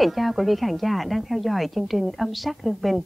kính chào quý vị khán giả đang theo dõi chương trình âm sắc hương bình.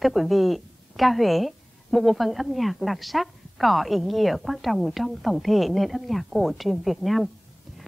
Thưa quý vị, ca Huế, một bộ phận âm nhạc đặc sắc có ý nghĩa quan trọng trong tổng thể nền âm nhạc cổ truyền Việt Nam.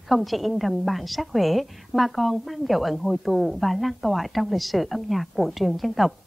Không chỉ in đậm bản sắc Huế mà còn mang dấu ấn hồi tụ và lan tỏa trong lịch sử âm nhạc cổ truyền dân tộc.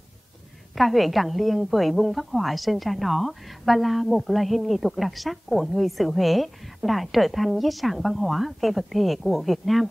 Ca Huế gắn liền với vùng văn hóa sinh ra nó và là một loại hình nghệ thuật đặc sắc của người xứ Huế đã trở thành di sản văn hóa phi vật thể của Việt Nam.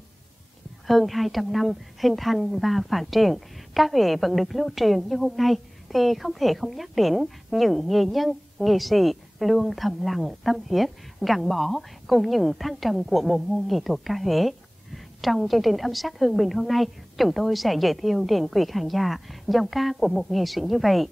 Hơn 200 năm hình thành và phát triển, ca Huế vẫn được lưu truyền như hôm nay thì không thể không nhắc đến những nghệ nhân, nghệ sĩ luôn thầm lặng tâm huyết, gắn bó cùng những thăng trầm của bộ môn nghệ thuật ca Huế. Trong chương trình âm sắc Hương Bình hôm nay, chúng tôi sẽ giới thiệu đến quý khán giả dòng ca của một nghệ sĩ như vậy.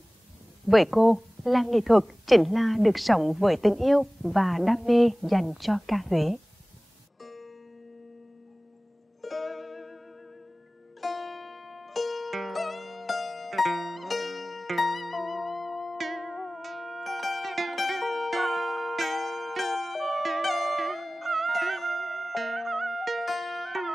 Với cô, là nghệ thuật chính là được sống với tình yêu và đam mê dành cho ca Huế.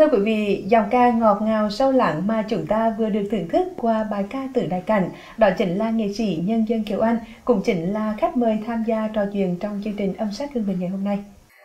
Thưa quý vị, dòng ca ngọt ngào sâu lắng mà chúng ta vừa được thưởng thức qua bài ca từ đại cảnh đó chính là nghệ sĩ nhân dân Kiều Anh, cũng chính là khách mời tham gia trò chuyện trong chương trình âm sát hương bình ngày hôm nay.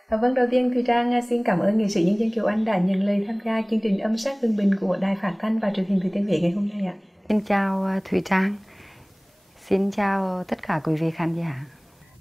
À, vâng, đầu tiên Thùy Trang à, xin cảm ơn nghệ sĩ nhân dân Kiều Anh đã nhận lời tham gia chương trình âm sát hương bình của Đài Phát thanh và truyền hình Thừa Thiên Huế ngày hôm nay ạ. Xin chào à, Thủy Trang. Xin chào tất cả quý vị khán giả.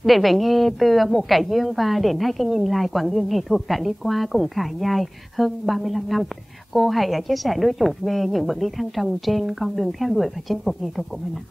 Đến với nghề từ một cải dương và đến nay cái nhìn lại quãng đường nghệ thuật đã đi qua cũng khá dài hơn 35 năm. Cô hãy à, chia sẻ đôi chút về những bước đi thăng trầm trên con đường theo đuổi và chinh phục nghệ thuật của mình ạ.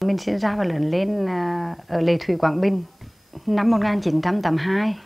Mình sinh ra và lớn lên à, ở Lệ Thủy, Quảng Bình. Năm 1982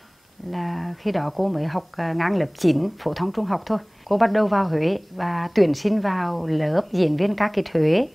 là khi đó cô mới học à, ngang lớp 9 phổ thông trung học thôi. Cô bắt đầu vào Huế và tuyển sinh vào lớp diễn viên ca kịch Huế,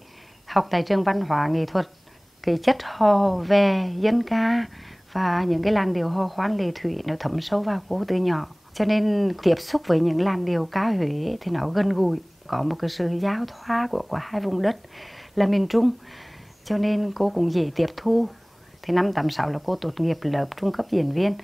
học tại trường văn hóa nghệ thuật. Cái chất hò về dân ca và những cái làn điệu hò khoan Lệ Thủy nó thấm sâu vào cô từ nhỏ. Cho nên tiếp xúc với những làn điệu ca Huế thì nó gần gũi, có một cái sự giao thoa của, của hai vùng đất là miền Trung. Cho nên cô cũng dễ tiếp thu. Thì năm 86 là cô tốt nghiệp lớp trung cấp diễn viên.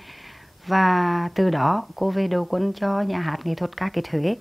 Và từ đó cô về đầu quân cho nhà hát nghệ thuật ca kịch Huế.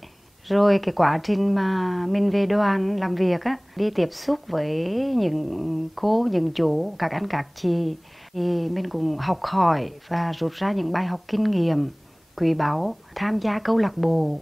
Rồi cái quá trình mà mình về đoàn làm việc á, đi tiếp xúc với những cô, những chú, các anh các chị thì mình cũng học hỏi và rút ra những bài học kinh nghiệm quý báu, tham gia câu lạc bộ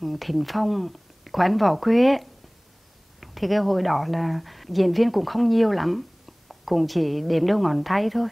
ừ, thỉnh phong quán võ quê thì cái hồi đó là diễn viên cũng không nhiều lắm cũng chỉ đếm đầu ngón tay thôi.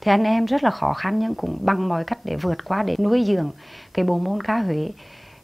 Thì anh em rất là khó khăn nhưng cũng bằng mọi cách để vượt qua để nuôi dưỡng cái bộ môn ca Huế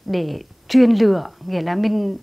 để truyền lửa nghĩa là mình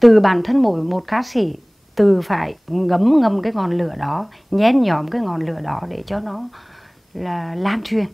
từ bản thân mỗi một ca sĩ từ phải ngấm ngầm cái ngọn lửa đó nhen nhóm cái ngọn lửa đó để cho nó là lan truyền.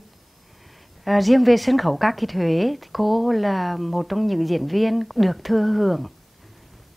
À, riêng về sân khấu ca kịch Huế thì cô là một trong những diễn viên được thừa hưởng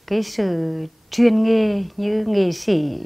cái sự chuyên nghề như nghệ sĩ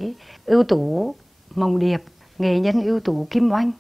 ưu tú mồng Điệp nghệ nhân ưu tú Kim Oanh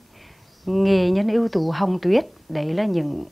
nghệ nhân ưu tú Hồng Tuyết. Đấy là những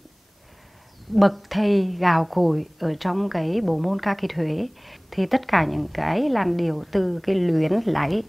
bậc thầy gào cội ở trong cái bộ môn ca kịch Huế thì tất cả những cái làn điệu từ cái luyến lấy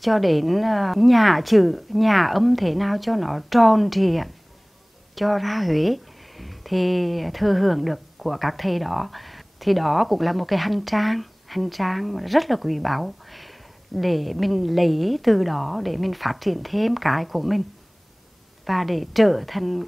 cho đến ờ, nhà chữ nhà âm thế nào cho nó tròn trịa, cho ra Huế, thì thừa hưởng được của các thầy đó. Thì đó cũng là một cái hành trang hành trang rất là quý báu để mình lấy từ đó để mình phát triển thêm cái của mình và để trở thành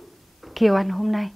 Kiều Anh hôm nay.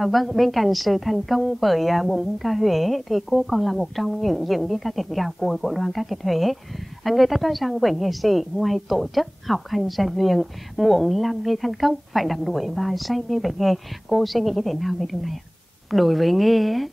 À, vâng, bên cạnh sự thành công với à, bộ môn ca Huế thì cô còn là một trong những diễn viên ca kịch gạo cội của đoàn ca kịch Huế. À, người ta cho rằng với nghệ sĩ ngoài tổ chức học hành rèn luyện, muốn làm nghề thành công phải đắm đuổi và say mê với nghề. Cô suy nghĩ như thế nào về điều này ạ? Đối với nghề ấy,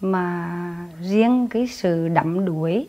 mà riêng cái sự đắm đuổi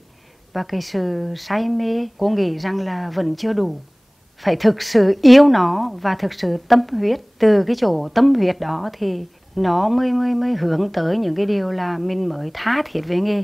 và cái sự say mê cô nghĩ rằng là vẫn chưa đủ phải thực sự yêu nó và thực sự tâm huyết. Từ cái chỗ tâm huyết đó thì nó mới mới mới hướng tới những cái điều là mình mới tha thiết về nghề.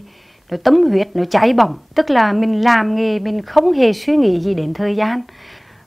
Nó tâm huyết, nó cháy bỏng. Tức là mình làm nghề, mình không hề suy nghĩ gì đến thời gian.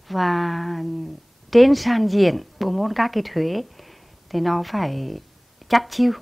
Và trên sàn diễn, bộ môn các cái thuế, thì nó phải chắt chiêu.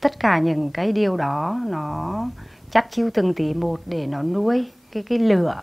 Tất cả những cái điều đó, nó chắt chiêu từng tí một để nó nuôi cái cái lửa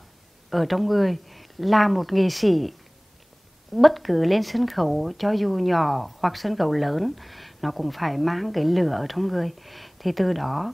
ở trong người là một nghệ sĩ bất cứ lên sân khấu, cho dù nhỏ hoặc sân khấu lớn, nó cũng phải mang cái lửa ở trong người. Thì từ đó,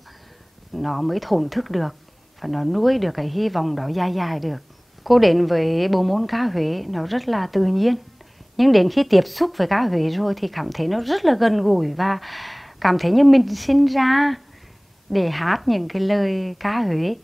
nó mới thổn thức được và nó nuôi được cái hy vọng đó dài dài được. Cô đến với bộ môn ca Huế, nó rất là tự nhiên. Nhưng đến khi tiếp xúc với ca Huế rồi thì cảm thấy nó rất là gần gũi và cảm thấy như mình sinh ra để hát những cái lời ca Huế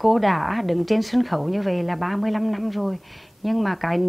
cô đã đứng trên sân khấu như vậy là 35 năm rồi, nhưng mà cái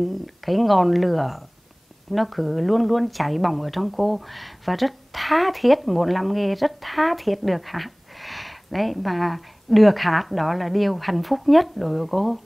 cái ngọn lửa nó cứ luôn luôn cháy bỏng ở trong cô và rất tha thiết, muốn làm nghề rất tha thiết được hát. Đấy và được hát đó là điều hạnh phúc nhất đối với cô.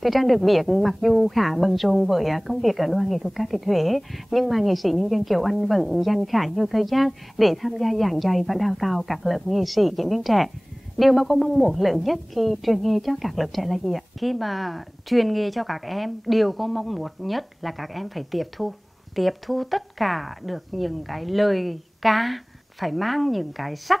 Trang được biết mặc dù khá bận rộn với à, công việc ở đoàn nghệ thuật ca kịch Huế, nhưng mà nghệ sĩ nhân dân Kiều Anh vẫn dành khá nhiều thời gian để tham gia giảng dạy và đào tạo các lớp nghệ sĩ diễn viên trẻ. Điều mà cô mong muốn lớn nhất khi truyền nghề cho các lớp trẻ là gì ạ? khi mà truyền nghề cho các em điều cô mong muốn nhất là các em phải tiếp thu tiếp thu tất cả được những cái lời ca phải mang những cái sắc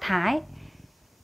thái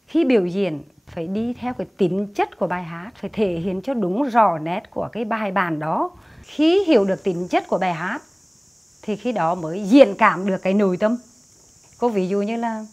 khi biểu diễn phải đi theo cái tính chất của bài hát, phải thể hiện cho đúng rõ nét của cái bài bản đó. Khi hiểu được tính chất của bài hát, thì khi đó mới diễn cảm được cái nội tâm. Cô ví dụ như là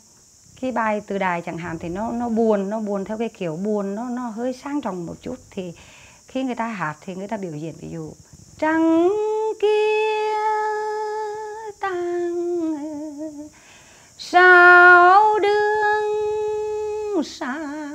khi bài từ đài chẳng hạn thì nó nó buồn nó buồn theo cái kiểu buồn, nó nó hơi sang trọng một chút. Thì khi người ta hát thì người ta biểu diễn ví dụ, trăng kia tăng sao đường xa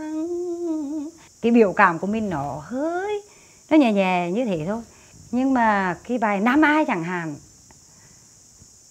cái biểu cảm của mình nó hơi nó nhẹ nhẹ như thế thôi. Nhưng mà cái bài Nam Ai chẳng hạn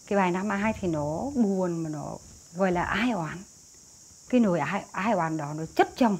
cái bài Nam Ai thì nó buồn mà nó gọi là ai oán. Cái nỗi ai, ai oán đó nó chất chồng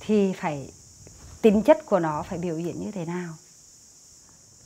thì phải tính chất của nó phải biểu hiện như thế nào?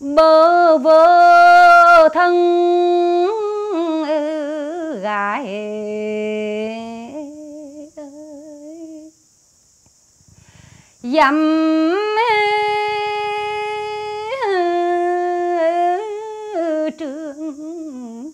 Bơ vơ thân gái dầm trường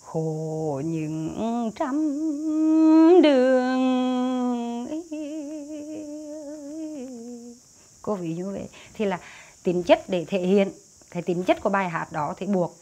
khổ những trăm đường cô ví như vậy. Thì là tính chất để thể hiện cái tính chất của bài hát đó thì buộc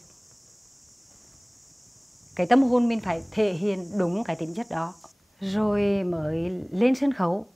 cái tâm hồn mình phải thể hiện đúng cái tính chất đó rồi mới lên sân khấu.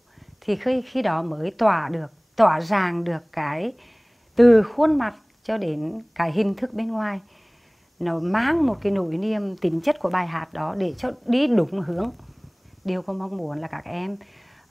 Thì khi khi đó mới tỏa được tỏa ràng được cái từ khuôn mặt cho đến cái hình thức bên ngoài. Nó mang một cái nỗi niềm tính chất của bài hát đó để cho đi đúng hướng. Điều cô mong muốn là các em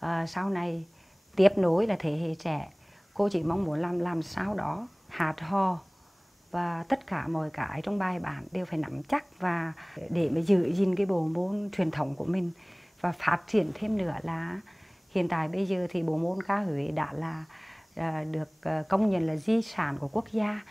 uh, sau này tiếp nối là thế hệ trẻ cô chỉ mong muốn làm làm sao đó hát hò và tất cả mọi cái trong bài bản đều phải nắm chắc và để mà giữ gìn cái bộ môn truyền thống của mình và phát triển thêm nữa là hiện tại bây giờ thì bộ môn ca Huế đã là à, được ờ, công nhận là di sản của quốc gia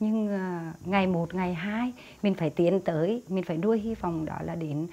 nhưng à, ngày một ngày hai mình phải tiến tới mình phải nuôi hy vọng đó là đến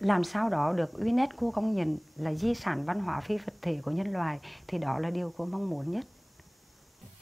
làm sao đó được UNESCO công nhận là di sản văn hóa phi vật thể của nhân loại thì đó là điều cô mong muốn nhất.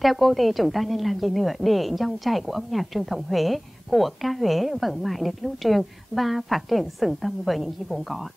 Theo cô thì chúng ta nên làm gì nữa để dòng chảy của âm nhạc truyền thống Huế, của ca Huế vẫn mãi được lưu truyền và phát triển xứng tâm với những gì vốn có?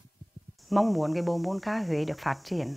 Mong muốn cái bộ môn ca Huế được phát triển,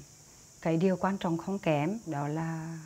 cái điều quan trọng không kém đó là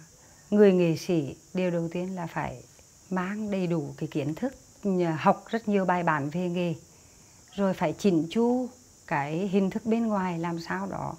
người nghệ sĩ điều đầu tiên là phải mang đầy đủ cái kiến thức, học rất nhiều bài bản về nghề, rồi phải chỉnh chu cái hình thức bên ngoài làm sao đó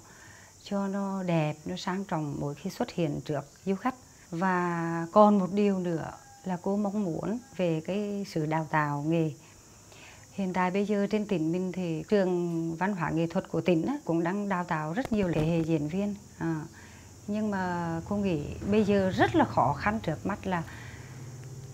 cho nó đẹp, nó sang trọng mỗi khi xuất hiện trước du khách. Và còn một điều nữa là cô mong muốn về cái sự đào tạo nghề. Hiện tại bây giờ trên tỉnh mình thì trường văn hóa nghệ thuật của tỉnh cũng đang đào tạo rất nhiều thế hệ diễn viên. À, nhưng mà cô nghĩ bây giờ rất là khó khăn trước mắt là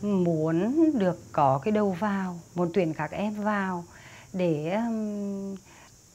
muốn được có cái đầu vào, muốn tuyển các em vào để um,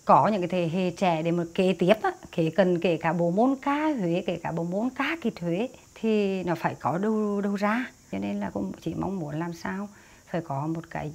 có những cái thế hệ trẻ để mà kế tiếp á, kể cần kể cả bộ môn ca Huế, kể cả bộ môn ca kịch Huế thì nó phải có đâu đâu ra. Cho nên là cũng chỉ mong muốn làm sao phải có một cái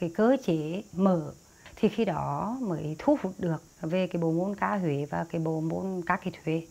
cái cơ chế mở, thì khi đó mới thu hút được về cái bộ môn ca Huế và cái bộ môn ca kịch Huế.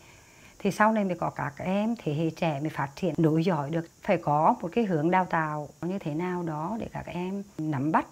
Thì sau này mới có các em thế hệ trẻ mới phát triển nổi giỏi được. Phải có một cái hướng đào tạo như thế nào đó để các em nắm bắt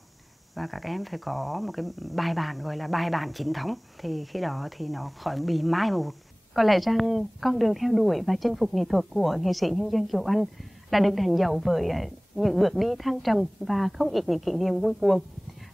và các em phải có một cái bài bản, gọi là bài bản chính thống. Thì khi đó thì nó khỏi bị mai một. Có lẽ rằng con đường theo đuổi và chinh phục nghệ thuật của nghệ sĩ nhân dân Kiều Anh đã được đánh dấu với ờ, những bước đi thăng trầm và không ít những kỷ niệm vui buồn.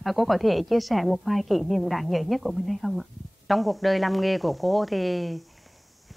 À, cô có thể chia sẻ một vài kỷ niệm đáng nhớ nhất của mình hay không ạ? Trong cuộc đời làm nghề của cô thì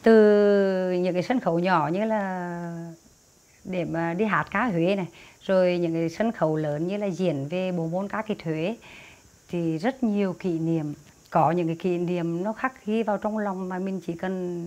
từ những cái sân khấu nhỏ như là để mà đi hát cá Huế này, rồi những cái sân khấu lớn như là diễn về bộ môn cá kịch Huế thì rất nhiều kỷ niệm có những cái kỷ niệm nó khắc ghi vào trong lòng mà mình chỉ cần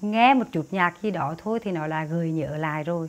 nghe một chút nhạc gì đó thôi thì nó là gợi nhớ lại rồi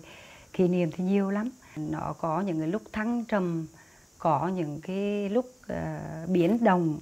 kỷ niệm thì nhiều lắm nó có những cái lúc thăng trầm có những cái lúc uh, biến động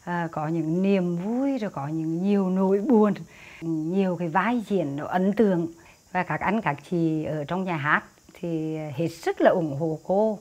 uh, có những niềm vui rồi có những nhiều nỗi buồn nhiều cái vai diễn nó ấn tượng. Và các anh các chị ở trong nhà hát thì hết sức là ủng hộ cô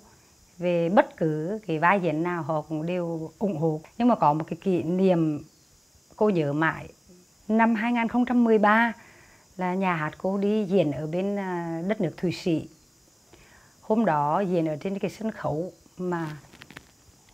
về bất cứ cái vai diễn nào họ cũng đều ủng hộ. Nhưng mà có một cái kỷ niệm cô nhớ mãi. Năm 2013 là nhà hát cô đi diễn ở bên ờ, đất nước Thụy Sĩ hôm đó diễn ở trên cái sân khấu mà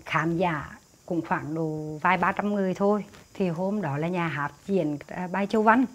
khán giả cũng khoảng độ vài ba trăm người thôi. Thì hôm đó là nhà hát diễn à, bài châu văn.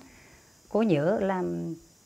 Cô nhớ là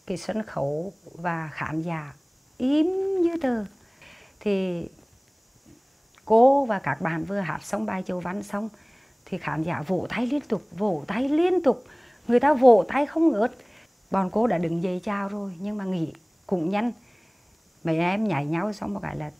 cái sân khấu và khán giả im như tờ. Thì cô và các bạn vừa hát xong bài châu văn xong thì khán giả vỗ tay liên tục, vỗ tay liên tục. Người ta vỗ tay không ngớt. Bọn cô đã đứng dậy chào rồi, nhưng mà nghỉ cũng nhanh mấy em nhảy nhau xong một cái là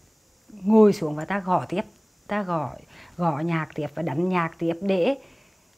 ngồi xuống và ta gõ tiếp. Ta gõ gõ nhạc tiếp và đánh nhạc tiếp để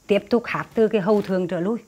tiếp tục hát từ cái hầu thường trở lui.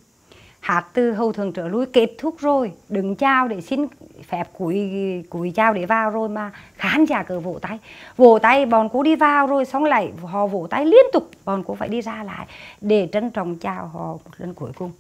Hát từ hầu thường trở lui, kết thúc rồi. Đừng chào để xin phép cúi cúi chào để vào rồi mà khán giả cứ vỗ tay. Vỗ tay, bọn cô đi vào rồi, xong lại họ vỗ tay liên tục. Bọn cô phải đi ra lại để trân trọng chào họ một lần cuối cùng.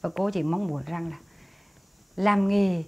Và cô chỉ mong muốn rằng là làm nghề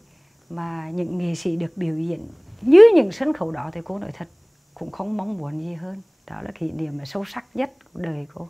mà những nghệ sĩ được biểu diễn như những sân khấu đó thì cô nói thật cũng không mong muốn gì hơn đó là kỷ niệm mà sâu sắc nhất của đời cô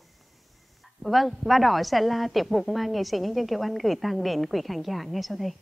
Vâng, và đó sẽ là tiết mục mà nghệ sĩ nhân dân Kiều Anh gửi tặng đến quý khán giả ngay sau đây.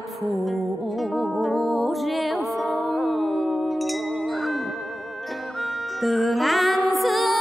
Bát phủ rêu phong. Từ ngàn xưa,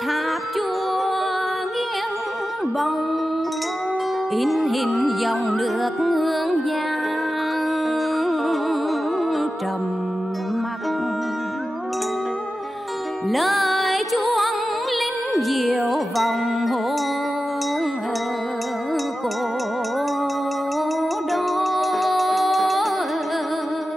tháp chùa nghiêng bóng in hình dòng nước hương giang trầm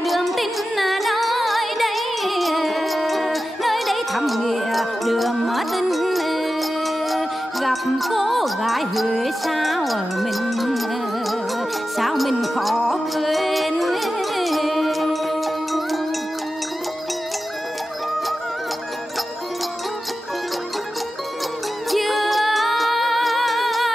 đường tin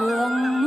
我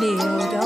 流的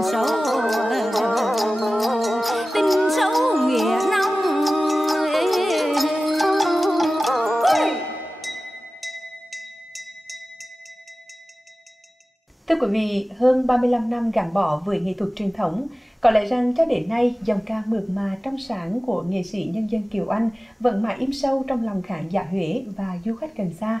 hơn 35 năm gắn bó với nghệ thuật truyền thống, có lẽ rằng cho đến nay, dòng ca mượt mà trong sáng của nghệ sĩ nhân dân Kiều Anh vẫn mãi im sâu trong lòng khán giả Huế và du khách gần xa.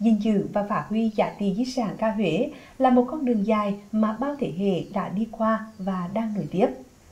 gìn giữ và phát huy giá trị di sản ca Huế là một con đường dài mà bao thế hệ đã đi qua và đang nổi tiếp.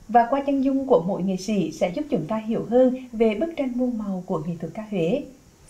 Và qua chân dung của mỗi nghệ sĩ sẽ giúp chúng ta hiểu hơn về bức tranh muôn màu của nghệ thuật ca Huế.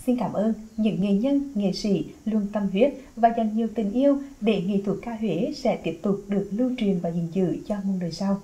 Xin cảm ơn những nghệ nhân, nghệ sĩ luôn tâm huyết và dành nhiều tình yêu để nghệ thuật ca Huế sẽ tiếp tục được lưu truyền và gìn giữ cho muôn đời sau.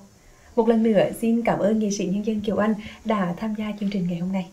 Một lần nữa xin cảm ơn nghệ sĩ nhân dân Kiều Anh đã tham gia chương trình ngày hôm nay.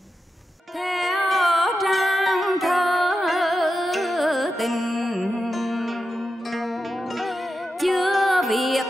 theo trang thơ tình chưa việc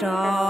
trò